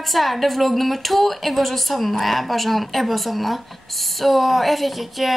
dag så er det vlogg nummer to. I går så sovna jeg. bare sånn, jeg bare sovna. Så jeg fikk ikke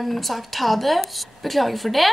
um, sagt ha det. Beklager for det.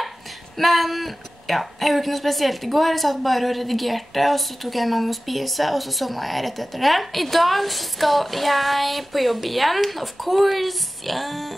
Men ja, jeg gjorde ikke noe spesielt i går. Jeg satt bare og redigerte, og så tok jeg meg noe å spise, og så sovna jeg rett etter det. I dag så skal jeg på jobb igjen, of course. Yeah.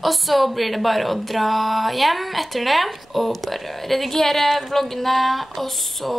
Og så blir det bare å dra hjem etter det, og bare redigere vloggene, og så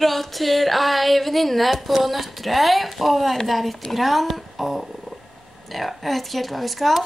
dra til ei venninne på Nøtterøy, og være der litt grann, og ja, jeg vet ikke helt hva vi skal.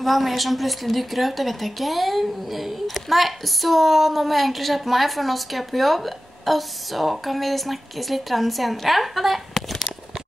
Hva mer som plutselig dukker opp, det vet jeg ikke. Nei, så nå må jeg egentlig kjøpe meg, for nå skal jeg på jobb, og så kan vi snakkes litt senere. Ha det!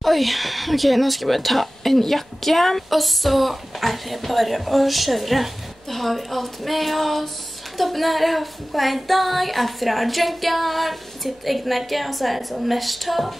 Oi, ok, nå skal jeg bare ta en jakke. Og så er bare å kjøre. Da har vi alt med oss. Toppen her jeg har på meg i dag er fra Junkyard, sitt eget merke. Og så er det sånn mesh top.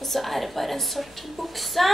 Og så er det bare en sort bukse.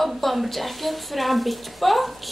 Og bomberjacket fra Big Bok.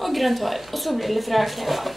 Og grønt hår. Og solbriller fra Kleva.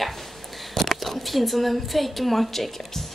Ja. Sånn fin som den fake Mark Jacobs.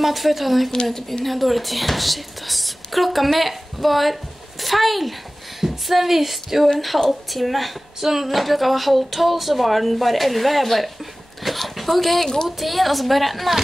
Mat får jeg ta når jeg kommer ut i byen. Jeg har dårlig tid. Shit, ass. Klokka mi var feil. Så den viste jo en halvtime. Så når klokka var halv tolv, så var den bare elleve. Jeg bare OK, god tid. Og så bare Nei.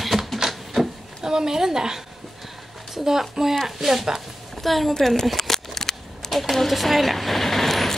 Det var mer enn det. Så da må jeg løpe. Der må pennen min. Jeg noe til feil, ja.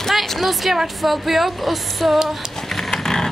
Nei, nå skal jeg i hvert fall på jobb, og så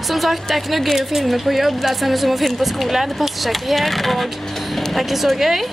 Som sagt, det er ikke noe gøy å filme på jobb. Det er samme som å filme på skole. Det passer seg ikke helt, og det er ikke så gøy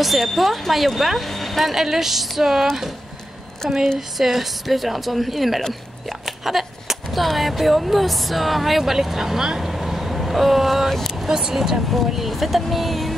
å se på meg jobbe. Men ellers så kan vi ses litt sånn innimellom. Ja, ha det. Da er jeg på jobb, og så har jeg jobbet litt med. Og passer litt på lille fetteren min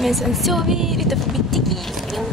mens han sover utenfor butikken.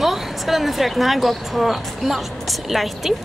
Nå skal denne frøkena her gå på matleiting,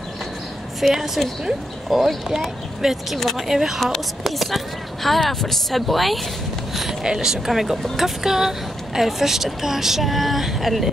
for jeg er sulten, og jeg vet ikke hva jeg vil ha å spise. Her er for Subway, eller så kan vi gå på Kafka, eller første etasje, eller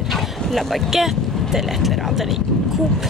La Baguette, eller et eller annet, eller Coop.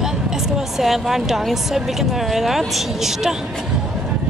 Men jeg skal bare se hva er dagens sub. Hvilken dag er det i dag? Tirsdag.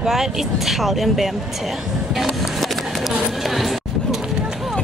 Hva er Italien BMT?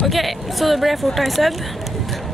Ok, så det ble fort ei sub.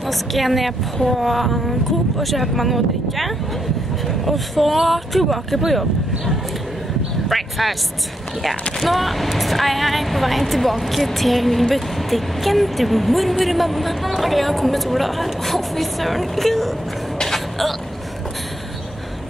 Nå skal jeg ned på Coop og kjøpe meg noe å drikke. Og så tilbake på jobb. Breakfast. Yeah. Nå er jeg på vei tilbake til butikken til mormor og mamma. Ok, har kommet sola her. Å, fy søren.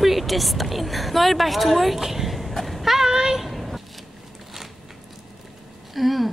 Blir til stein. Nå er det back to work. Hei! Mm.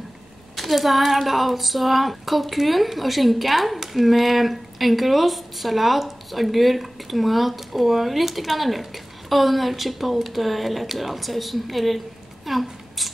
Dette her er da altså kalkun og skinke med enkelost, salat, agurk, tomat og litt løk. Og den der chipotle eller et eller annet sausen. Eller, ja,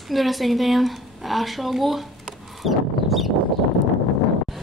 du resten ingenting igjen. Det er så god.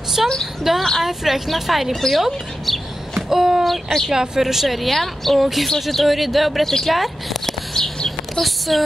Sånn, da er frøkene ferdig på jobb. Og er klar for å kjøre hjem og fortsette å rydde og brette klær. Og så,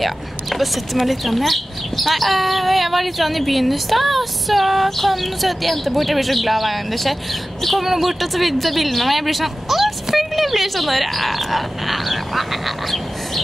ja, bare setter meg litt ned. Nei, øh, jeg var litt i byen i stad, og så kom noen søte jenter bort. Jeg blir så glad hver gang det skjer. Det kommer noen bort og så vil ta bilder med meg. Jeg blir sånn Å, selvfølgelig! Jeg blir sånn der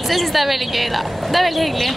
Så jeg syns det er veldig gøy, da. Det er veldig hyggelig.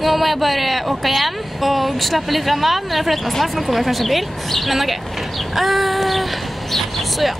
Nå må jeg bare åke hjem og slappe litt av når jeg flytter meg snart, for nå kommer det kanskje en bil. Men OK. Uh, så ja.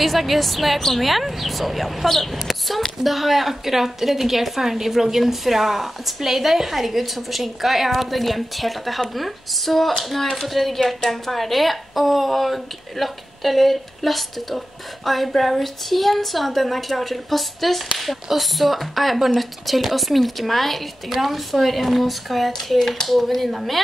Vi snakkes når jeg kommer hjem, så ja, ha det. Sånn, da har jeg akkurat redigert ferdig vloggen fra Splayday. Herregud, så forsinka. Jeg hadde glemt helt at jeg hadde den. Så nå har jeg fått redigert den ferdig, og lagt, eller lastet opp eyebrow routine, sånn at den er klar til å postes. Og så er jeg bare nødt til å sminke meg litt, for nå skal jeg til venninna mi.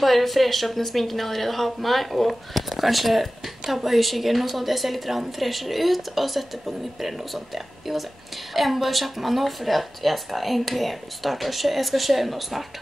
Bare freshe opp den sminken jeg allerede har på meg, og kanskje ta på øyeskygger noe sånt. Jeg ser litt freshere ut, og sette på nipper eller noe sånt. Ja, vi får se. Jeg må bare kjappe meg nå, fordi jeg skal egentlig starte å kjøre. Jeg skal kjøre nå snart.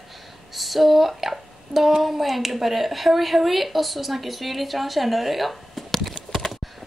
Så ja, da må jeg egentlig bare hurry, hurry, og så snakkes vi litt senere, ja.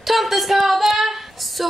Tanteskade! Så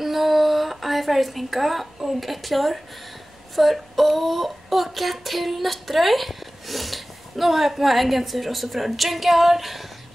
nå er jeg ferdig sminka og er klar for å åke til Nøtterøy. Nå har jeg på meg en genser også fra Junkyard.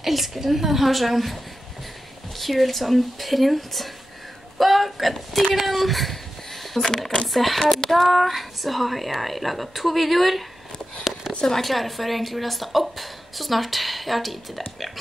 Jeg elsker den. Den har sånn kul sånn print bak. Jeg digger den. Og som dere kan se her da, så har jeg laget to videoer. Som er klare for å egentlig bli lastet opp så snart jeg har tid til det. Ja.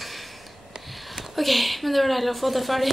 Ok, men det var deilig å få det ferdig.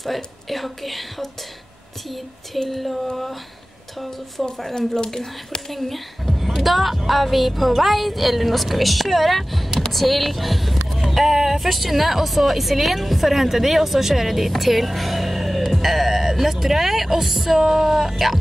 For jeg har ikke hatt tid til å få ferdig den vloggen her på lenge. Da er vi på vei, eller nå skal vi kjøre til eh, først Synne og så Iselin for å hente de, og så kjøre de til eh, Nøtterøy, og så, ja,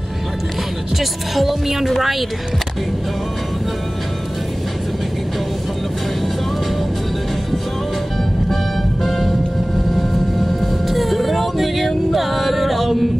just follow me on the ride.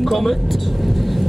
Ankommet.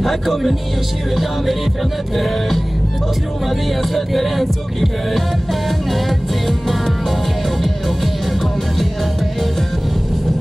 Her kommer 29 damer ifra Nøtterøy. Og tro meg, de er søtere enn sukkertøy.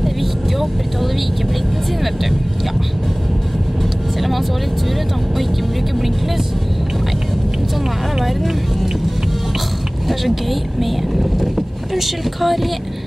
Det er viktig å opprettholde vikeplikten sin, vet du. Ja. Selv om han så litt sur ut da, og ikke bruke blinklys. Nei, sånn er det verden. Det er så gøy med... Unnskyld, Kari.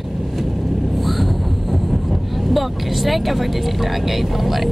Bakhjulstrekk er faktisk litt gøy. Nå bare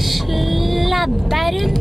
sladde rundt.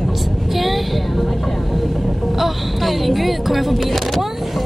Å, herregud. Kommer jeg forbi deg nå?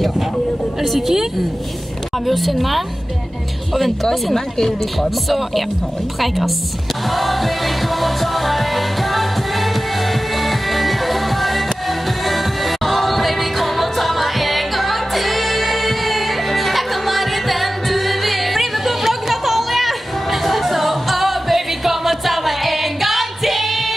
Ja. Er du sikker? Da er vi hos Synne og venter på Synne. Så ja, prekas.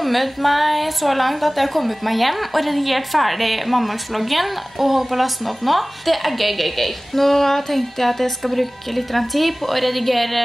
Kommet meg så langt at jeg har kommet meg hjem og redigert ferdig mandagsvloggen og holder på å laste opp nå. Det er gøy, gøy, gøy. Nå tenkte jeg at jeg skal bruke litt tid på å redigere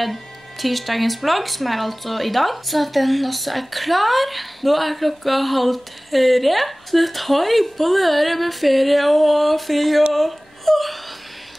tirsdagens vlogg, som er altså i dag. Så at den også er klar. Nå er klokka halv tre, så det tar innpå det der med ferie og fri og...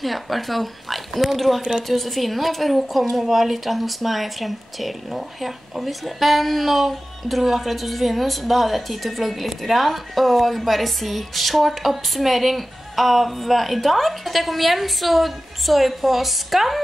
Ja, i hvert fall. Nei, nå dro akkurat Josefine, for hun kom og var litt hos meg frem til nå. Ja, obviously. Men nå dro akkurat Josefine, så da hadde jeg tid til å vlogge litt grann, og bare si short oppsummering av eh, i dag. Etter jeg kom hjem, så så jeg på Skam.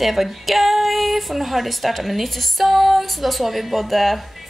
Det var gøy, for nå har de startet med en ny sesong, så da så vi både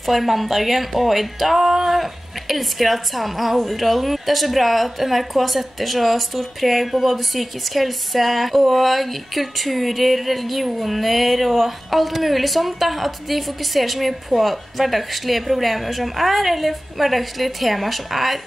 for mandagen og i dag. Elsker at Sana har hovedrollen. Det er så bra at NRK setter så stort preg på både psykisk helse og kulturer, religioner og alt mulig sånt. da. At de fokuserer så mye på hverdagslige problemer som er, eller hverdagslige temaer som er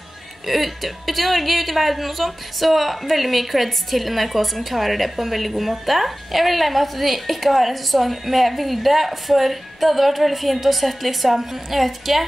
ute, ut i Norge, ute i verden og sånn. Så veldig mye creds til NRK som klarer det på en veldig god måte. Jeg er veldig lei meg at de ikke har en sesong med Vilde, for det hadde vært veldig fint å sett liksom Jeg vet ikke.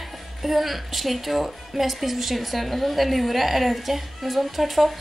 Hun sliter jo med spiseforstyrrelser eller noe sånt. Eller gjorde, eller jeg vet ikke. Noe sånt, hvert fall.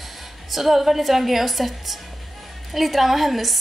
Så det hadde vært litt gøy å sett litt av hennes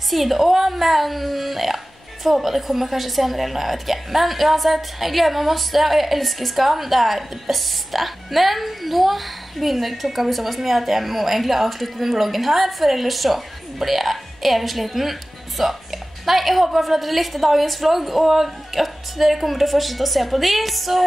side òg, men ja. Får håpe at det kommer kanskje senere eller noe, jeg vet ikke. Men uansett, jeg gleder meg masse, og jeg elsker Skam. Det er det beste. Men nå begynner klokka å bli såpass mye at jeg må egentlig avslutte den vloggen her, for ellers så blir jeg evig sliten. Så ja. Nei, jeg håper i hvert fall at dere likte dagens vlogg, og at dere kommer til å fortsette å se på de, så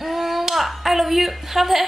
mm, I love you. Ha det!